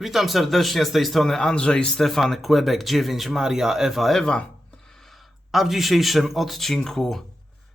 Witam serdecznie z tej strony Andrzej, Stefan, Kłebek 9, Maria, Ewa, Ewa. A w dzisiejszym odcinku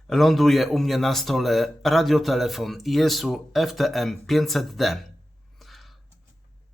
ląduje u mnie na stole radiotelefon IESU FTM 500D.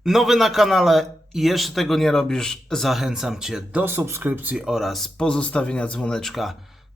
Nowy na kanale i jeszcze tego nie robisz, zachęcam Cię do subskrypcji oraz pozostawienia dzwoneczka,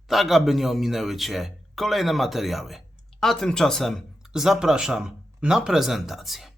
tak aby nie ominęły Cię kolejne materiały. A tymczasem zapraszam na prezentację.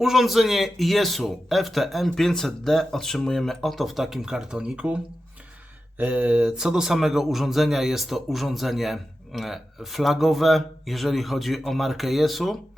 Urządzenie IESU FTM 500D otrzymujemy oto w takim kartoniku. E, Co do samego urządzenia, jest to urządzenie e, flagowe, jeżeli chodzi o markę IESU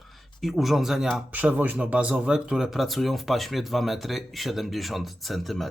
i urządzenia przewoźno-bazowe, które pracują w paśmie 2,70 m.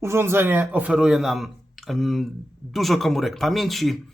Urządzenie oferuje nam mm, dużo komórek pamięci,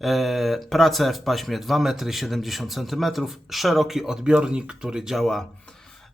e, pracę w paśmie 2,70 m, szeroki odbiornik, który działa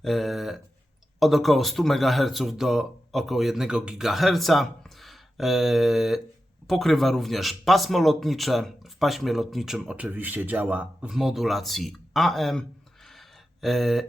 e, od około 100 MHz do około 1 GHz. E, pokrywa również pasmo lotnicze. W paśmie lotniczym oczywiście działa w modulacji AM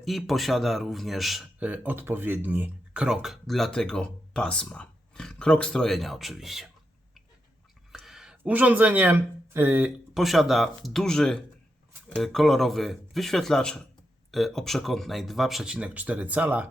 i posiada również odpowiedni krok dla tego pasma. Krok strojenia oczywiście. Urządzenie posiada duży y, kolorowy wyświetlacz y, o przekątnej 2,4 cala.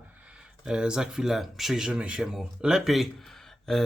Y, Za chwilę przyjrzymy się mu lepiej.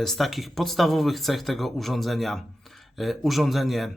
Y, Z takich podstawowych cech tego urządzenia y, urządzenie y,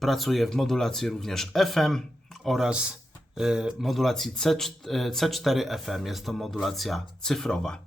pracuje w modulacji również FM oraz y, modulacji C4 y, C4 FM. Jest to modulacja cyfrowa,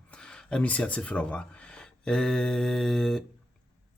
emisja cyfrowa.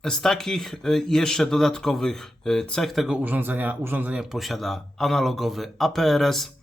Z takich y, jeszcze dodatkowych y, cech tego urządzenia, urządzenie posiada analogowy APRS,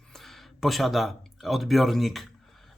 posiada odbiornik,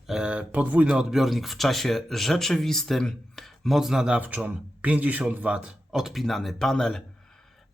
e, podwójny odbiornik w czasie rzeczywistym, moc nadawczą 50 W, odpinany panel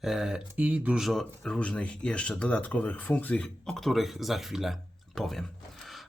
e, i dużo różnych jeszcze dodatkowych funkcji, o których za chwilę powiem.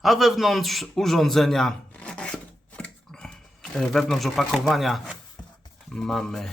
A wewnątrz urządzenia, e, wewnątrz opakowania mamy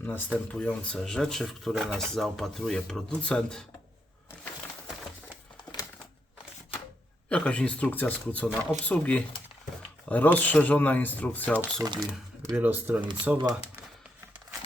następujące rzeczy, w które nas zaopatruje producent. Jakaś instrukcja skrócona obsługi, rozszerzona instrukcja obsługi wielostronicowa.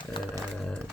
Eee,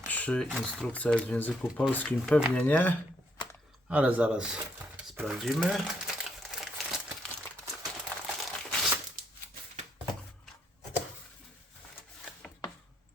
czy instrukcja jest w języku polskim? Pewnie nie, ale zaraz sprawdzimy.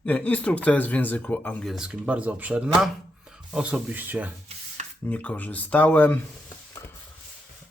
Nie, instrukcja jest w języku angielskim, bardzo obszerna. Osobiście nie korzystałem,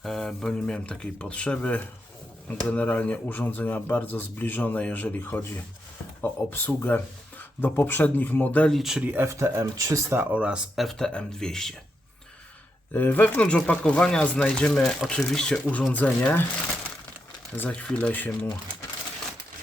e, bo nie miałem takiej potrzeby. Generalnie urządzenia bardzo zbliżone, jeżeli chodzi o obsługę do poprzednich modeli, czyli FTM 300 oraz FTM 200. E, Wewnątrz opakowania znajdziemy oczywiście urządzenie. Za chwilę się mu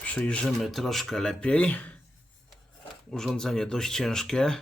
przyjrzymy troszkę lepiej urządzenie dość ciężkie.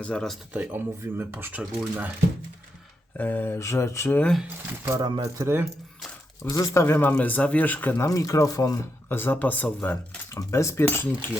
Zaraz tutaj omówimy poszczególne e, rzeczy i parametry. W zestawie mamy zawieszkę na mikrofon, zapasowe bezpieczniki,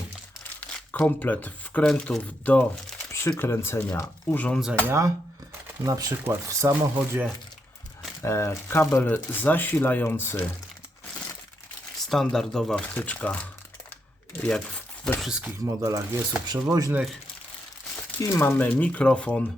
komplet wkrętów do przykręcenia urządzenia, na przykład w samochodzie, e, kabel zasilający, standardowa wtyczka jak we wszystkich modelach jest przewoźnych. I mamy mikrofon.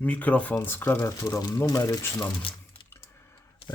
Mikrofon z klawiaturą numeryczną.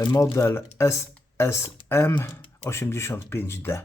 Model SSM 85D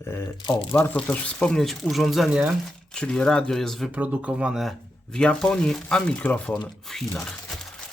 E, o, warto też wspomnieć urządzenie, czyli radio jest wyprodukowane w Japonii, a mikrofon w Chinach.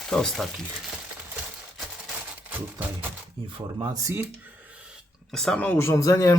To z takich tutaj informacji. Samo urządzenie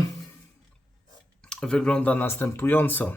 wygląda następująco.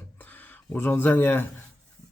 Urządzenie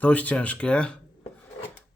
dość ciężkie,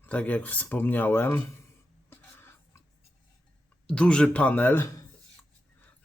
tak jak wspomniałem. Duży panel,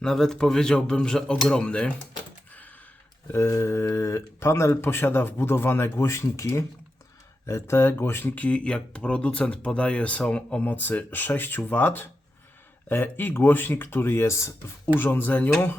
nawet powiedziałbym, że ogromny. Yy, Panel posiada wbudowane głośniki. Yy, Te głośniki, jak producent podaje, są o mocy 6 W. Yy, I głośnik, który jest w urządzeniu,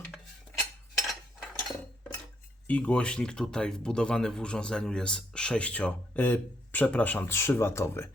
i głośnik tutaj wbudowany w urządzeniu jest 6, y, przepraszam, 3 watowy.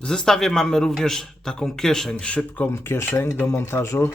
W zestawie mamy również taką kieszeń, szybką kieszeń do montażu.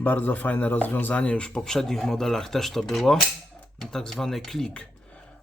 Bardzo fajne rozwiązanie, już w poprzednich modelach też to było. Tak zwany klik,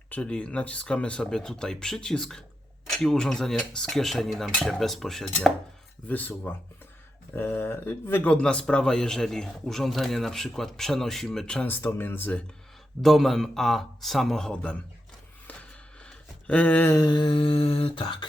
czyli naciskamy sobie tutaj przycisk i urządzenie z kieszeni nam się bezpośrednio wysuwa. E, Wygodna sprawa, jeżeli urządzenie na przykład przenosimy często między domem a samochodem. Yy, tak.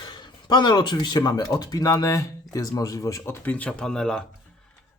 Panel oczywiście mamy odpinany. Jest możliwość odpięcia panela,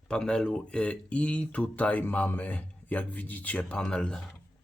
panelu yy, i tutaj mamy, jak widzicie, panel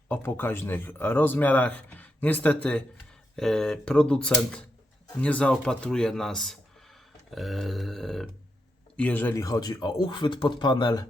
o pokaźnych rozmiarach. Niestety yy, producent nie zaopatruje nas, yy, jeżeli chodzi o uchwyt pod panel.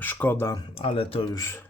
Szkoda, ale to już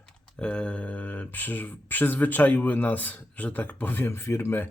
przy, przyzwyczaiły nas, że tak powiem, firmy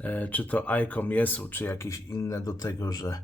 e, czy to ICOM Jesu, czy jakieś inne do tego, że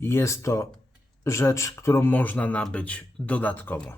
jest to rzecz, którą można nabyć dodatkowo.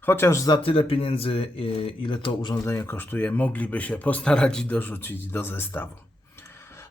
Chociaż za tyle pieniędzy, i- ile to urządzenie kosztuje, mogliby się postarać i dorzucić do zestawu.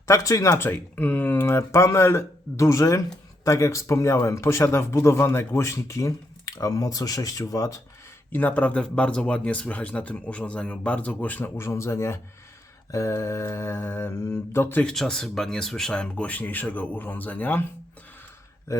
Tak czy inaczej, mm, panel duży, tak jak wspomniałem, posiada wbudowane głośniki o mocy 6 W i naprawdę bardzo ładnie słychać na tym urządzeniu. Bardzo głośne urządzenie. Eee, Dotychczas chyba nie słyszałem głośniejszego urządzenia. Eee,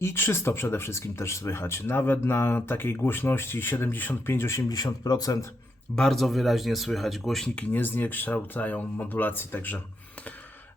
I czysto przede wszystkim też słychać. Nawet na takiej głośności 75-80% bardzo wyraźnie słychać. Głośniki nie zniekształcają modulacji, także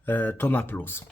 e, to na plus.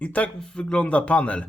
I tak wygląda panel.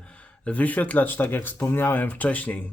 Wyświetlacz, tak jak wspomniałem wcześniej,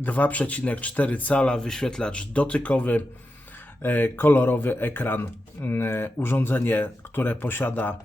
2,4 cala, wyświetlacz dotykowy, e, kolorowy ekran, e, urządzenie, które posiada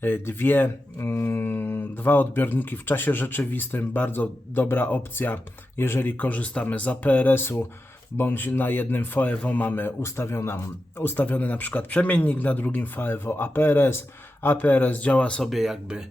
e, dwie, mm, dwa odbiorniki w czasie rzeczywistym, bardzo dobra opcja, jeżeli korzystamy z APRS-u, bądź na jednym VEVO mamy ustawiona, ustawiony na przykład przemiennik, na drugim VEVO APRS. APRS działa sobie jakby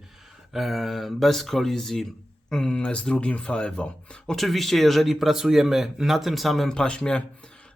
bez kolizji z drugim VEVO. Oczywiście, jeżeli pracujemy na tym samym paśmie,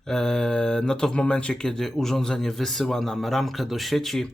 e, no to w momencie, kiedy urządzenie wysyła nam ramkę do sieci,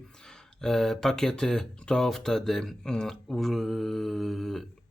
e, pakiety, to wtedy mm,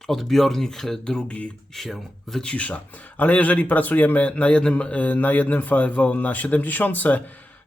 odbiornik drugi się wycisza. Ale jeżeli pracujemy na jednym, e, na jednym VEVO na 70,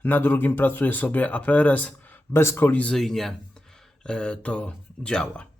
na drugim pracuje sobie APRS, bezkolizyjnie to działa.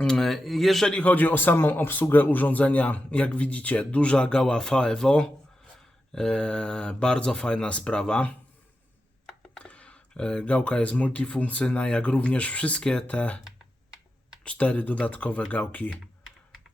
E, Jeżeli chodzi o samą obsługę urządzenia, jak widzicie, duża gała VEVO, e, bardzo fajna sprawa. E, Gałka jest multifunkcyjna, jak również wszystkie te cztery dodatkowe gałki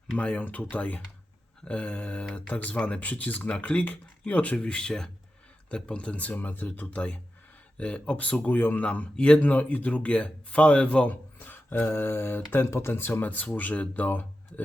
mają tutaj e, tak zwany przycisk na klik i oczywiście te potencjometry tutaj obsługują nam jedno i drugie VEVO. E, ten potencjometr służy do e,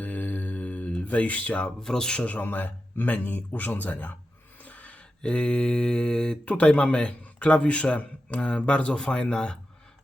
wejścia w rozszerzone menu urządzenia. Yy, Tutaj mamy klawisze, e, bardzo fajna,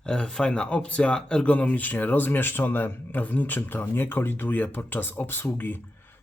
e, fajna opcja, ergonomicznie rozmieszczone, w niczym to nie koliduje podczas obsługi,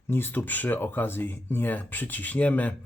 nic tu przy okazji nie przyciśniemy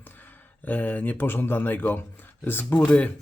e, niepożądanego. Z góry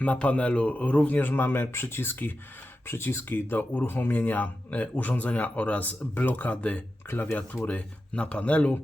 na panelu również mamy przyciski, przyciski do uruchomienia e, urządzenia oraz blokady klawiatury na panelu.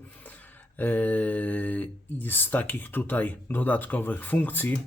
Yy, I z takich tutaj dodatkowych funkcji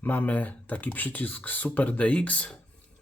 mamy taki przycisk Super DX.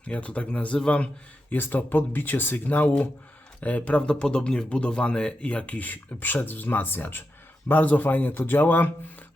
Ja to tak nazywam. Jest to podbicie sygnału, e, prawdopodobnie wbudowany jakiś przedwzmacniacz. Bardzo fajnie to działa.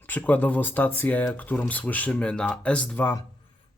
Przykładowo stację, którą słyszymy na S2,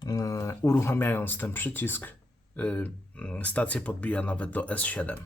e, uruchamiając ten przycisk, e, stację podbija nawet do S7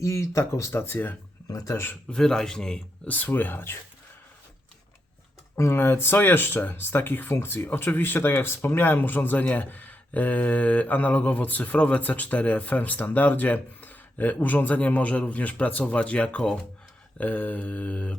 i taką stację też wyraźniej słychać. Mm, Co jeszcze z takich funkcji? Oczywiście, tak jak wspomniałem, urządzenie yy, analogowo-cyfrowe C4 FM w standardzie. Urządzenie może również pracować jako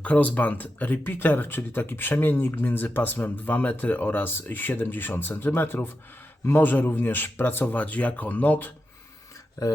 crossband repeater, czyli taki przemiennik między pasmem 2 metry oraz 70 cm. Może również pracować jako NOT, e,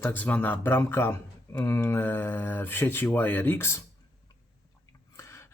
tak zwana bramka mm, e, w sieci WireX.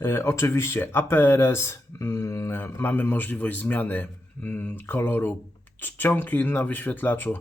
E, Oczywiście APRS, mm, mamy możliwość zmiany mm, koloru czcionki na wyświetlaczu,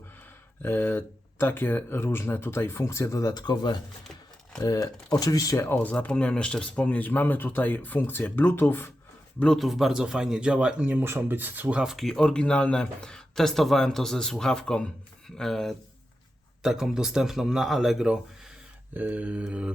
takie różne tutaj funkcje dodatkowe. Oczywiście, o, zapomniałem jeszcze wspomnieć, mamy tutaj funkcję Bluetooth. Bluetooth bardzo fajnie działa i nie muszą być słuchawki oryginalne. Testowałem to ze słuchawką e, taką dostępną na Allegro, yy,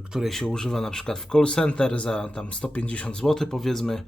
której się używa na przykład w call center za tam 150 zł powiedzmy.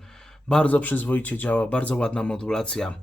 Bardzo przyzwoicie działa, bardzo ładna modulacja.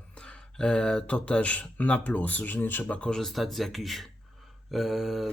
E, to też na plus, że nie trzeba korzystać z jakichś e,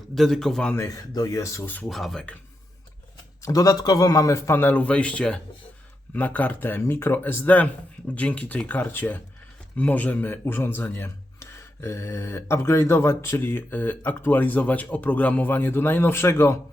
dedykowanych do JES-u słuchawek. Dodatkowo mamy w panelu wejście na kartę microSD. Dzięki tej karcie możemy urządzenie e, upgrade'ować, czyli e, aktualizować oprogramowanie do najnowszego,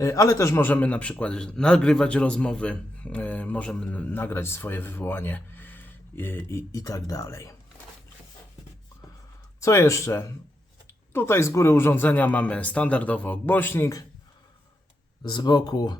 e, ale też możemy na przykład nagrywać rozmowy, możemy nagrać swoje wywołanie i, i tak dalej. Co jeszcze? Tutaj z góry urządzenia mamy standardowo głośnik, z boku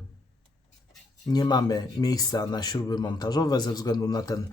nie mamy miejsca na śruby montażowe ze względu na ten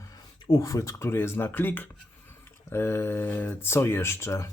uchwyt, który jest na klik. Eee, Co jeszcze?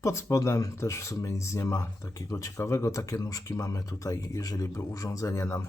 Pod spodem też w sumie nic nie ma takiego ciekawego. Takie nóżki mamy tutaj, jeżeli by urządzenie nam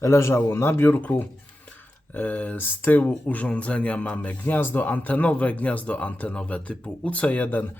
leżało na biurku. Eee, Z tyłu urządzenia mamy gniazdo antenowe, gniazdo antenowe typu UC1,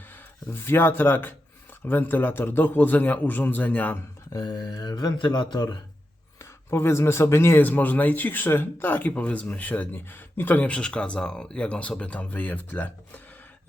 wiatrak, wentylator do chłodzenia urządzenia, eee, wentylator powiedzmy sobie nie jest może najcichszy, taki powiedzmy średni. Mi to nie przeszkadza, jak on sobie tam wyje w tle.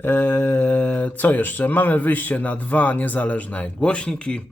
Eee, co jeszcze? Mamy wyjście na dwa niezależne głośniki,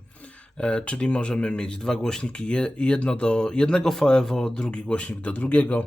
e, czyli możemy mieć dwa głośniki, je- jedno do jednego VEVO, drugi głośnik do drugiego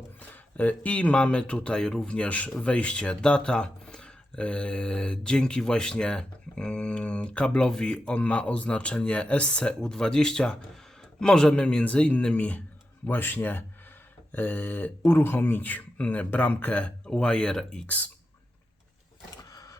E, i mamy tutaj również wejście data. E, Dzięki właśnie mm, kablowi on ma oznaczenie SCU20. Możemy między innymi właśnie e, uruchomić mm, bramkę Wire X.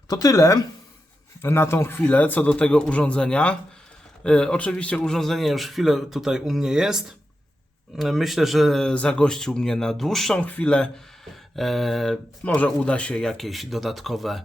To tyle na tą chwilę co do tego urządzenia. E, Oczywiście urządzenie już chwilę tutaj u mnie jest. Myślę, że zagościł mnie na dłuższą chwilę. E, Może uda się jakieś dodatkowe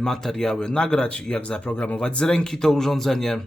materiały nagrać, jak zaprogramować z ręki to urządzenie,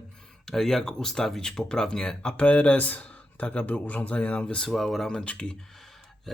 jak ustawić poprawnie APRS, tak aby urządzenie nam wysyłało rameczki. E,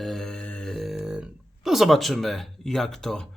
No zobaczymy, jak to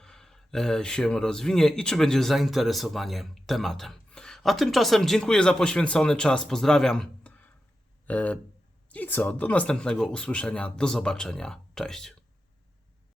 e, się rozwinie i czy będzie zainteresowanie tematem. A tymczasem dziękuję za poświęcony czas, pozdrawiam. E, I co? Do następnego usłyszenia, do zobaczenia. Cześć.